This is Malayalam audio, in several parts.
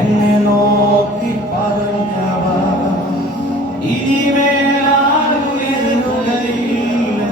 എന്നെ നോക്കി പറഞ്ഞവർ ഇനിമേലാരുയരുകയില്ല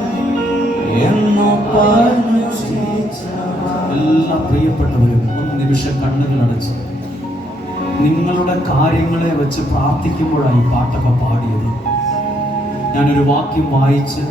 എന്നു പറഞ്ഞു എല്ലാ പ്രിയപ്പെട്ടവരും ഒന്ന് നിമിഷം കണ്ണുകൾ അടച്ച്. നിങ്ങളുടെ കാര്യങ്ങളെ വെച്ച് പ്രാർത്ഥിക്കുമ്പോഴായി പാട്ടൊക്കെ പാടിയത്. ഞാനൊരു വാക്യം വായിച്ച്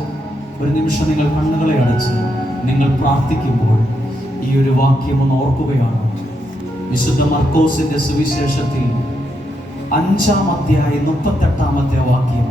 ഒരു നിമിഷം നിങ്ങൾ കണ്ണുകളെ അടച്ച് നിങ്ങൾ പ്രാർത്ഥിക്കുമ്പോൾ ഈ ഒരു വാക്യം ഒന്ന് ഓർക്കുകയാണ്. വിശുദ്ധ മർക്കോസിന്റെ സുവിശേഷത്തിൽ അഞ്ചാം അധ്യായം മുപ്പത്തെട്ടാമത്തെ വാക്യം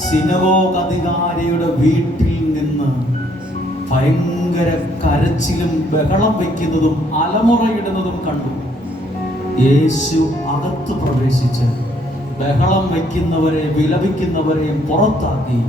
സിനഗോഗ് അധികാരിയുടെ വീട്ടിൽ നിന്ന് ഭയങ്കര കരച്ചിലും ബഹളം വെക്കുന്നതും അലമുറയിടുന്നതും കണ്ടു. യേശു അകത്ത് പ്രവേശിച്ച് ബഹളം വയ്ക്കുന്നവരെ വിലപിക്കുന്നവരെയും പുറത്താക്കി.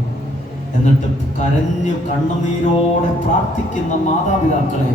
എന്നിട്ട് കരഞ്ഞു കണ്ണുനീരോടെ പ്രാർത്ഥിക്കുന്ന മാതാപിതാക്കളെ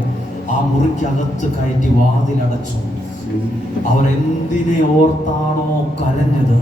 ആ മുറിക്കകത്ത് കയറ്റി വാതിലടച്ചു. അവരെന്തിനെ ഓർത്താണോ കരഞ്ഞത്?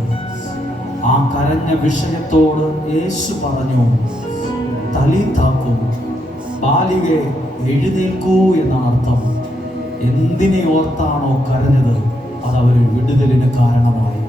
ആ കരഞ്ഞ വിഷയത്തോട് യേശു പറഞ്ഞു തലീത്താക്കും ബാലികെ എഴുന്നേൽക്കൂ എന്നാണ് അർത്ഥം എന്തിനെ ഓർത്താണോ കരഞ്ഞത്? അത് അവർ വിടുതലിന് കാരണമായി.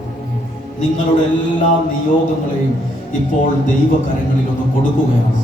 നിങ്ങളുടെ എല്ലാ നിയോഗങ്ങളെയും ഇപ്പോൾ ദൈവകരങ്ങളിൽ ഒന്ന് കൊടുക്കുകയാണ്.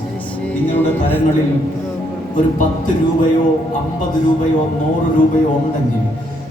നിങ്ങളുടെ കരങ്ങളിൽ ഒരു പത്ത് രൂപയോ അമ്പത് രൂപയോ നൂറ് രൂപയോ ഉണ്ടെങ്കിൽ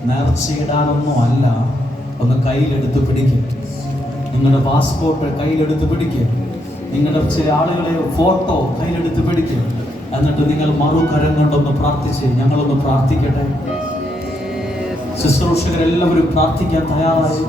നേർച്ചയിടാനൊന്നും അല്ല. ഒന്ന് കയ്യിലെടുത്ത് പിടിക്കുക നിങ്ങളുടെ പാസ്പോർട്ട് കയ്യിലെടുത്ത് പിടിക്കുക നിങ്ങളുടെ ചില ആളുകളെ ഫോട്ടോ കയ്യിലെടുത്ത് പിടിക്കുക എന്നിട്ട് നിങ്ങൾ മറുകരം കൊണ്ടൊന്ന് പ്രാർത്ഥിച്ച് ഞങ്ങളൊന്ന് പ്രാർത്ഥിക്കട്ടെ. ശുശ്രൂഷകരെല്ലാവരും പ്രാർത്ഥിക്കാൻ തയ്യാറായി.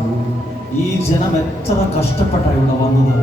ഈ ജനം എത്ര കഷ്ടപ്പെട്ട ഇവിടെ വന്നത്.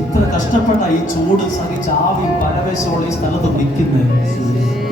ഇത്ര കഷ്ടപ്പെട്ട ഈ ചൂട് സഹിച്ച് ആവി പരവേശമുള്ള ഈ സ്ഥലത്ത് നിൽക്കുന്നത്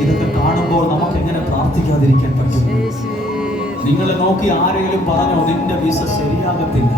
ഇതൊക്കെ കാണുമ്പോൾ നമുക്ക് എങ്ങനെ പ്രാർത്ഥിക്കാതിരിക്കാൻ പറ്റും? നിങ്ങളെ നോക്കി ആരെങ്കിലും പറഞ്ഞോ നിന്റെ വിസ ശരിയാകത്തില്ല.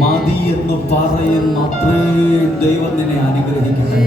മതി എന്ന് പറയുന്ന അത്രയും ദൈവം നിന്നെ അനുഗ്രഹിക്കുന്നു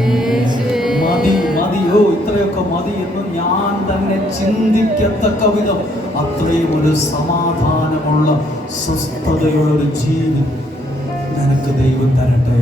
മതി മതിയോ ഇത്രയൊക്കെ മതി എന്ന് ഞാൻ തന്നെ ചിന്തിക്കത്തക്ക വിധം അത്രയും ഒരു സമാധാനമുള്ള സ്വസ്ഥതയുള്ള ഒരു ജീവിതം നിനക്ക് ദൈവം തരട്ടെ.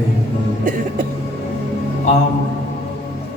ആ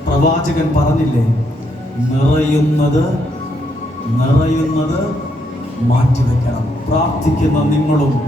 പ്രവാചകൻ പറഞ്ഞില്ലേ നിറയുന്നത് നിറയുന്നത് മാറ്റിവെക്കണം പ്രാർത്ഥിക്കുന്ന നിങ്ങളും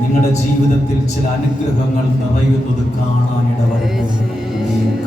നിങ്ങളുടെ ജീവിതത്തിൽ ചില അനുഗ്രഹങ്ങൾ നിറയുന്നത് കാണാനിടവരട്ടെ.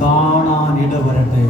കാണാനിടവരട്ടെ.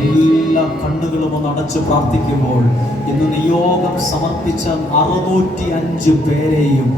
എല്ലാ കണ്ണുകളും ഒന്ന് അടച്ച് പ്രാർത്ഥിക്കുമ്പോൾ ഇന്ന് നിയോഗം സമർപ്പിച്ച അറുന്നൂറ്റി അഞ്ച് പേരെയും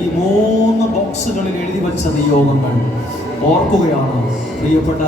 ഈ മൂന്ന് ബോക്സുകളിൽ എഴുതി വച്ച നിയോഗങ്ങൾ ഓർക്കുകയാണ് പ്രിയപ്പെട്ട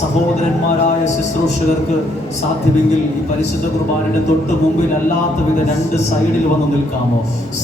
സഹോദരന്മാരായ ശുശ്രൂഷകർക്ക് സാധ്യമെങ്കിൽ ഈ പരിശുദ്ധ കുർബാനയുടെ തൊട്ട് മുമ്പിൽ അല്ലാത്ത വിധ രണ്ട് സൈഡിൽ വന്ന് നിൽക്കാമോ?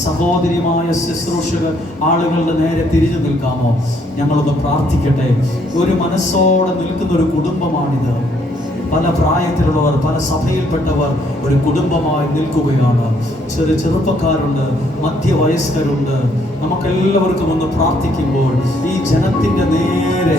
സഹോദരിമായ ശുശ്രൂഷകർ ആളുകളുടെ നേരെ തിരിഞ്ഞു നിൽക്കാമോ? ഞങ്ങളൊന്ന് പ്രാർത്ഥിക്കട്ടെ. ഒരു മനസ്സോടെ നിൽക്കുന്ന ഒരു കുടുംബമാണിത്. പല പ്രായത്തിലുള്ളവർ പല സഭയിൽപ്പെട്ടവർ ഒരു കുടുംബമായി നിൽക്കുകയാണ്. ചെറു ചെറുപ്പക്കാരുണ്ട് മധ്യവയസ്കരുണ്ട്. നമുക്കെല്ലാവർക്കും ഒന്ന് പ്രാർത്ഥിക്കുമ്പോൾ ഈ ജനത്തിന്റെ നേരെ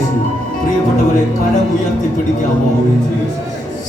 പ്രിയപ്പെട്ടവരെ കരമുയർത്തി പിടിക്കാമോ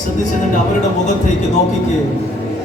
ശ്രദ്ധിച്ചതിന്റെ അവരുടെ മുഖത്തേക്ക് നോക്കിക്കേ.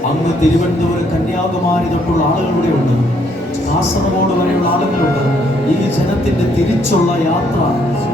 അന്ന് തിരുവനന്തപുരം കന്യാകുമാരി തൊട്ടുള്ള ആളുകളുടെ ഉണ്ട് കാസർഗോഡ് വരെയുള്ള ആളുകളുണ്ട്. ഈ ജനത്തിന്റെ തിരിച്ചുള്ള യാത്ര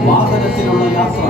വാഹനത്തിലുള്ള യാത്ര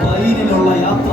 ട്രെയിനിലുള്ള യാത്ര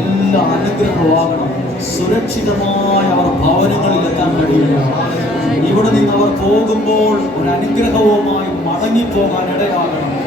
എല്ലാം അനുഗ്രഹമാകണം. സുരക്ഷിതമായ അവർ ഭവനങ്ങളിൽ എത്താൻ കഴിയണം. ഇവിടെ നിന്ന് അവർ പോകുമ്പോൾ ഒരു അനുഗ്രഹവുമായി മടങ്ങിപ്പോകാൻ ഇടയാകണം.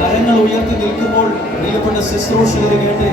കരങ്ങൾ ഉയർത്തി നിൽക്കുമ്പോൾ പ്രിയപ്പെട്ട ശുശ്രൂഷകർ കേട്ട്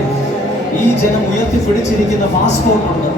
ഈ ജനം ഉയർത്തി പിടിച്ചിരിക്കുന്ന പാസ്പോർട്ട് ഉണ്ട്.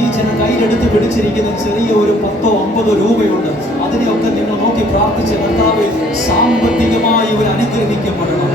ഈ ജനം കയ്യിലെടുത്ത് പിടിച്ചിരിക്കുന്ന ചെറിയ ഒരു പത്തോ അമ്പതോ രൂപയുണ്ട്. അതിനെയൊക്കെ നിങ്ങൾ നോക്കി പ്രാർത്ഥിച്ച് കർത്താവ് സാമ്പത്തികമായി ഇവർ അനുഗ്രഹിക്കപ്പെടണം.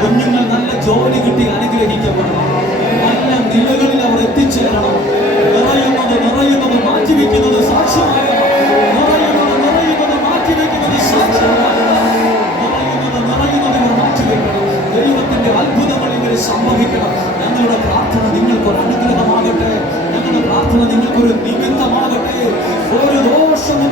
കുഞ്ഞുങ്ങൾ നല്ല ജോലി കിട്ടി അനുഗ്രഹിക്കപ്പെടണം.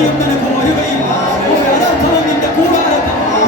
ഒരു തിന്മയും നിനക്ക് വരികയില്ല ഒരു അനർത്ഥവും നിന്റെ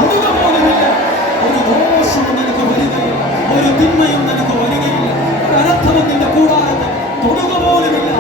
തൊടുക പോലുമില്ല ഒരു ഒരു തിന്മയും വരികയില്ല ഒരു അനർത്ഥവും നിന്റെ കൂടാരത്തിൽ തൊടുക പോലുമില്ല.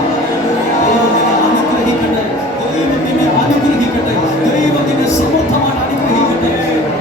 അനുഗ്രഹിക്കട്ടെ. ദൈവം നിന്നെ അനുഗ്രഹിക്കട്ടെ. ദൈവം നിന്നെ സമൃദ്ധമായി അനുഗ്രഹിക്കട്ടെ.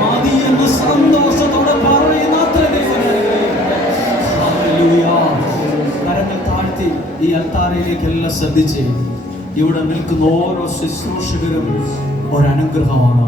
മതി എന്ന് സന്തോഷത്തോടെ പറയുന്ന. കരങ്ങൾ താഴ്ത്തി ഈ അൽത്താരയിലേക്ക് എല്ലാം ശ്രദ്ധിച്ച് ഇവിടെ നിൽക്കുന്ന ഓരോ ശുശ്രൂഷകരും ഒരനുഗ്രഹമാണ്.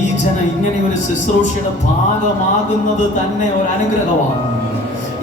ഈ ജന ഇങ്ങനെ ഒരു ശുശ്രൂഷയുടെ ഭാഗമാകുന്നത് തന്നെ ഒരു അനുഗ്രഹമാണ്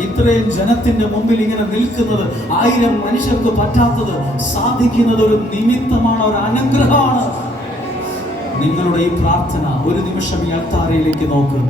ഇത്രയും ജനത്തിന്റെ മുമ്പിൽ ഇങ്ങനെ നിൽക്കുന്നത് ആയിരം മനുഷ്യർക്ക് പറ്റാത്തത് സാധിക്കുന്നത് ഒരു നിമിത്തമാണ് ഒരു അനുഗ്രഹമാണ്. നിങ്ങളുടെ ഈ പ്രാർത്ഥന ഒരു നിമിഷം ഈ അൾത്താരയിലേക്ക് നോക്ക്.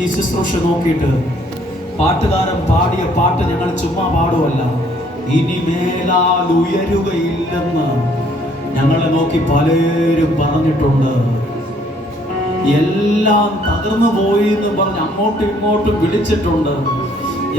ഈ ശുശ്രൂഷ നോക്കിയിട്ട് പാട്ടുകാരൻ പാടിയ പാട്ട് ഞങ്ങൾ ചുമ്മാ പാടുമല്ല ഇനി മേലാൽ ഉയരുകയില്ലെന്ന് ഞങ്ങളെ നോക്കി പലരും പറഞ്ഞിട്ടുണ്ട്. എല്ലാം തകർന്നു പോയി എന്ന് പറഞ്ഞ് അങ്ങോട്ടും ഇങ്ങോട്ടും വിളിച്ചിട്ടുണ്ട്.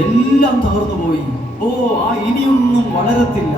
എല്ലാം തകർന്നു പോയി. ഓ ആ ഇനിയൊന്നും വളരത്തില്ല.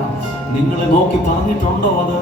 നിങ്ങളെ നോക്കി പറഞ്ഞിട്ടുണ്ടോ അത്?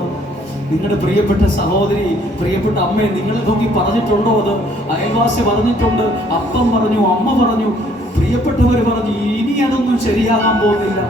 നിങ്ങളുടെ പ്രിയപ്പെട്ട സഹോദരി പ്രിയപ്പെട്ട അമ്മയെ നിങ്ങളെ നോക്കി പറഞ്ഞിട്ടുണ്ടോ അത്? അയൽവാസി പറഞ്ഞിട്ടുണ്ട് അപ്പം പറഞ്ഞു അമ്മ പറഞ്ഞു പ്രിയപ്പെട്ടവർ പറഞ്ഞു ഇനി അതൊന്നും ശരിയാകാൻ പോകുന്നില്ല.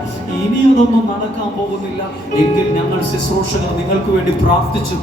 ഇനി അതൊന്നും നടക്കാൻ പോകുന്നില്ല. എങ്കിൽ ഞങ്ങൾ ശുശ്രൂഷകർ നിങ്ങൾക്ക് വേണ്ടി പ്രാർത്ഥിച്ചു